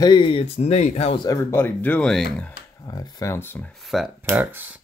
Hey, it's Nate. How's everybody doing? I found some fat packs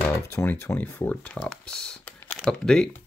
of 2024 Topps update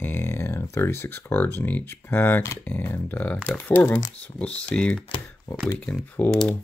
and 36 cards in each pack and uh, got four of them so we'll see what we can pull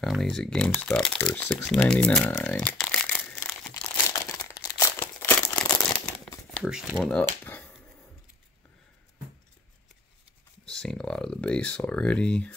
found these at GameStop for $6.99 first one up seen a lot of the base already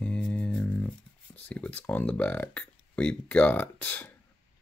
and see what's on the back we've got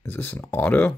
is this an auto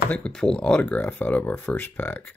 I think we pulled an autograph out of our first pack.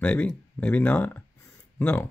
Maybe, maybe not. No,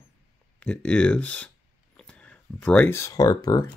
it is Bryce Harper,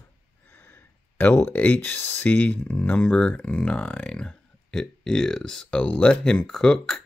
LHC number nine. It is a Let Him Cook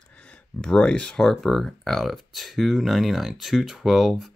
Bryce Harper out of 299, 212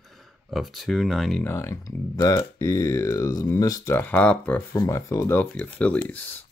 of 299. That is Mr. Harper for my Philadelphia Phillies.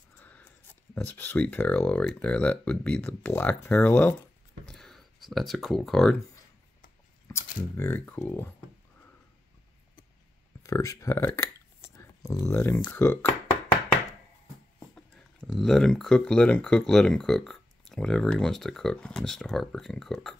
That's a sweet parallel right there. That would be the black parallel. So that's a cool card. Very cool. First pack. Let him cook. Let him cook, let him cook, let him cook. Whatever he wants to cook, Mr. Harper can cook.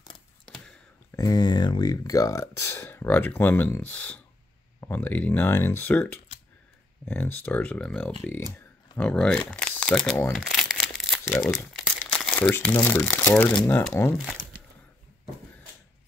And we've got Roger Clemens on the 89 insert and Stars of MLB. All right, second one. So that was first numbered card in that one.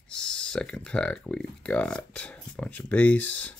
Second pack, we've got a bunch of base.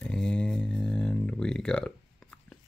And we got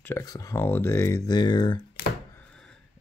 Jackson Holliday there.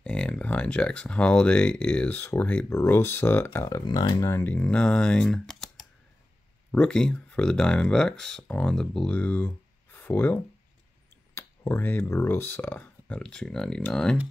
And behind Jackson Holliday is Jorge Barrosa out of 999. Rookie for the Diamondbacks on the blue foil. Jorge Barrosa out of 299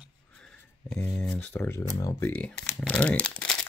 and stars of MLB. All right,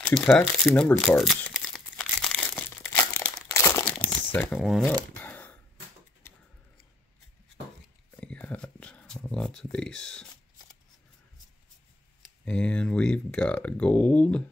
two packs, two numbered cards. Second one up. We got lots of base. And we've got a gold.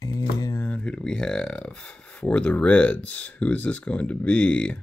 And who do we have? For the Reds, who is this going to be?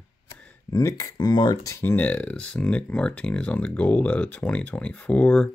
Nick Martinez. Nick Martinez on the gold out of 2024.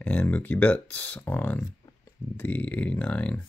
And Mookie Betts on the 89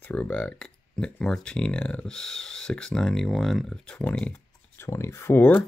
throwback. Nick Martinez, 691 of 2024.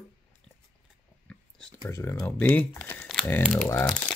Stars of MLB. And the last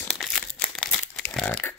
pack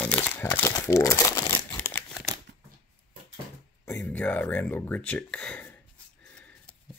on this pack of four. We've got Randal Grichuk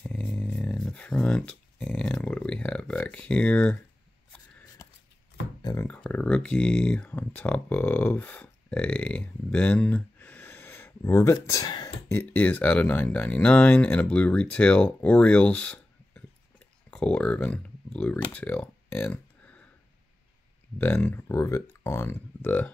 in front. And what do we have back here? Evan Carter rookie on top of a Ben Rortvedt. It is out of 9.99 and a blue retail Orioles Cole Irvin blue retail and Ben Rortvedt on the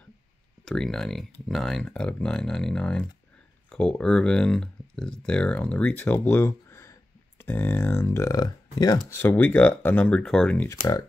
3.99 out of 9.99. Cole Irvin is there on the retail blue. And uh, yeah, so we got a numbered card in each pack.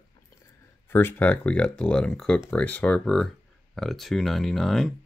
First pack, we got the Let Him Cook Bryce Harper out of 299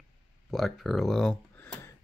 black parallel.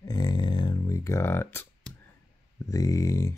And we got the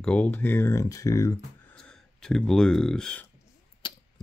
gold here and two, two blues,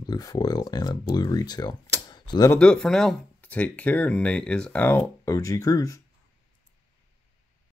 blue foil and a blue retail. So that'll do it for now. Take care. Nate is out. OG Cruise.